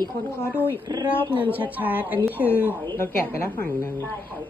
มีคนขอดูอีกรอบหนึ่งชัดๆ อันนี้คือเราแกะไปแล้วฝั่งหนึ่ง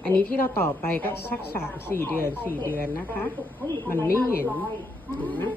อันนี้ที่เราต่อไปก็สักสามสี่เดือนสี่เดือนนะคะ มันไม่เห็นนะ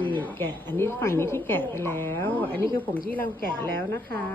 นี่แกะ อันนี้ฝั่งนี้ที่แกะไปแล้ว อันนี้คือผมที่เราแกะแล้วนะคะ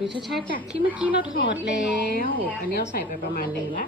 ดูชัดๆจากที่เมื่อกี้เราถอดแล้ว อันนี้เราใส่ไปประมาณหนึ่งละ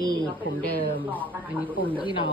นี่ผมเดิม อันนี้ปุ่มที่เรา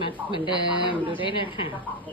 มัดเหมือนเดิมดูได้เลยค่ะ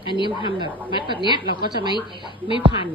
อันนี้ทำแบบมัดแบบเนี้ยเราก็จะไม่ไม่พัน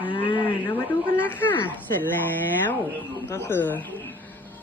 อ่าเรามาดูกันแล้วค่ะ เสร็จแล้วก็คือ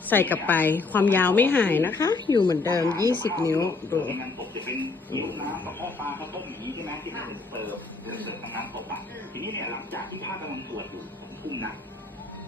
ใส่กลับไปความยาวไม่หายนะคะ อยู่เหมือนเดิม 20 นิ้วดูงานศพจะเป็นนิ้วน้ำกับพ่อปลาเขาต้องมีใช่ไหมที่เป็นเสิร์ฟเดินเสิร์ฟทำงานศพอะทีนี้เนี่ยหลังจากที่ผ้ากำลังสวดอยู่ผมทุ่มนะ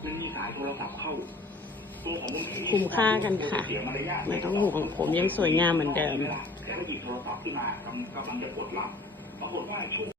มันมีสายโทรศัพท์เข้า คุ้มค่ากันค่ะไม่ต้องห่วงผมยังสวยงามเหมือนเดิม